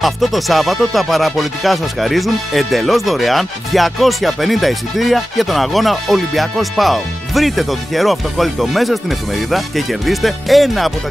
Αυτό το Σάββατο τα παραπολιτικά σας χαρίζουν εντελώς δωρεάν 250 εισιτήρια για τον αγώνα Ολυμπιακός ΠΑΟ. Βρείτε το τυχερό αυτοκόλλητο μέσα στην εφημερίδα και κερδίστε ένα από τα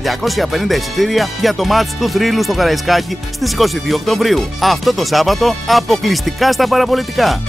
250 εισιτήρια για το μάτς του θρύλου στο Καραϊσκάκι στις 22 Οκτωβρίου. Αυτό το Σάββατο αποκλειστικά στα παραπολιτικά.